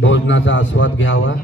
भोजनाचा आस्वाद घ्यावा.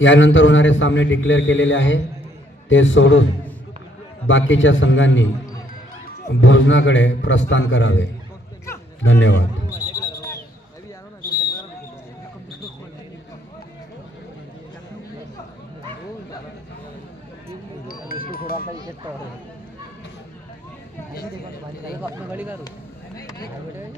यानंतर होणारे सामने डिक्लेअर केलेले आहे. ते सोडून बाकीच्या संघांनी भोजनाकडे प्रस्थान करावे. धन्यवाद.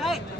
Hey!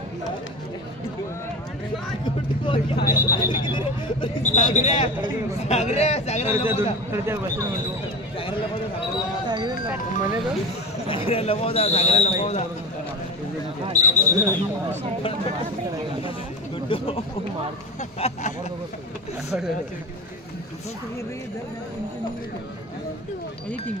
टीम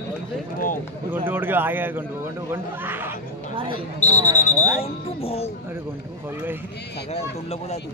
गुंटू उड़ के आ गया गुंटू गुंटू गुंटू अरे गुंटू गई। सगळ्या तोंडला बोला तू।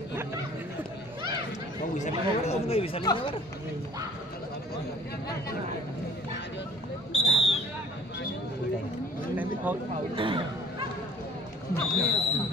Kau bisa lima kan? Kamu nggak bisa lima kan?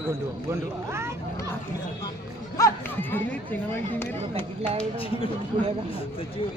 Gondo, gondo. Ini tinggal lagi ini pakai lain. Sudah kan? Sejuk.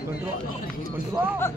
Control. Control.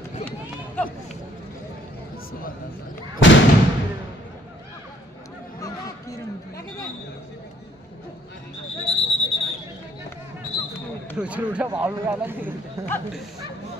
చూడ బాల్ రాలేదు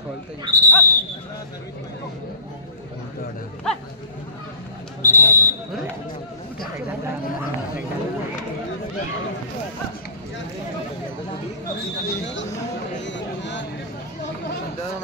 కొల్తాడు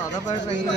അതാ ഭയങ്കര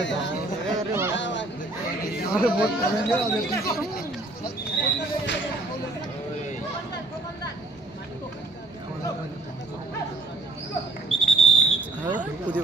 അത് പുതിയ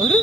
ഒരു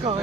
Go!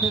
अरे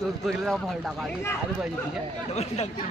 तो बघला भर टाका आले पाहिजे तुझ्या डबल टाकते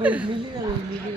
मिली मिली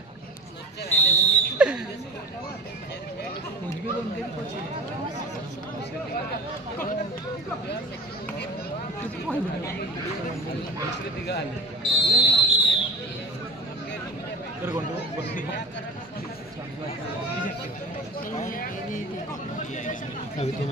अभी तो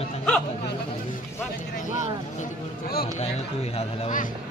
तू राहिला हम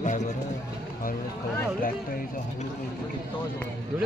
काय बरं हर ट्रॅक करायचं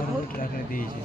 हर ट्रॅक द्यायचे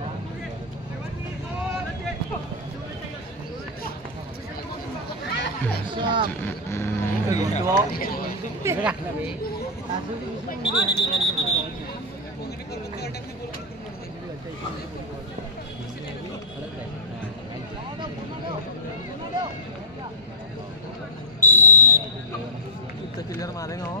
किलर मारेगा वो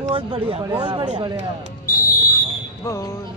बहुत बढ़िया बहुत बढ़िया बहुत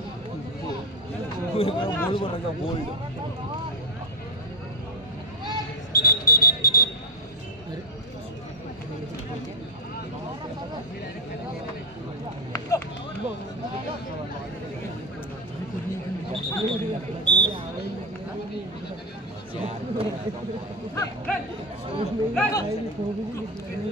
बोल बोल रहा बोल्ड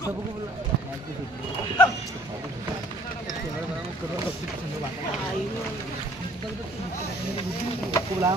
सबको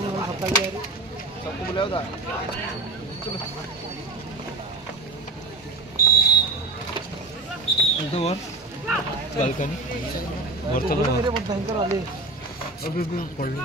उन्होंने सबका भी सबको बुलाया था इथं वर. बाल्कनी. वर चला वर. भयंकर आले अबे बे पडले.